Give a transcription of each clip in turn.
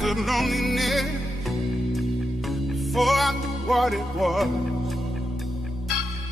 understood loneliness before I knew what it was.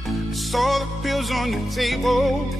I saw the pills on your table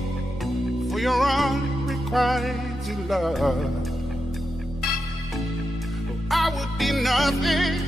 for your unrequited love. I would be nothing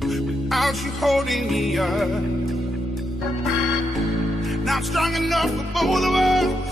without you holding me up. Not strong enough for both of us,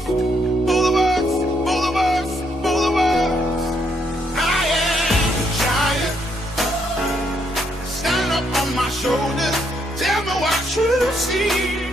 shoulders. Tell me what you see.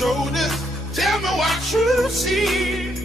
Shoulders. Tell me what you see.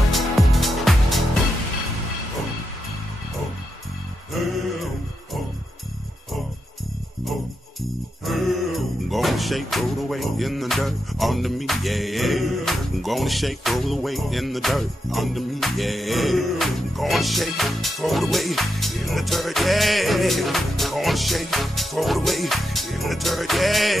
Gonna shake, roll away in the dirt under me, yeah. Gonna shake, roll away in the dirt under me, yeah. Gonna shake, throw it away in the dirt, yeah. Gonna shake, throw it away in the dirt, yeah.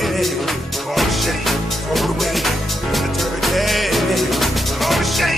Gonna shake, throw it away in the dirt, yeah.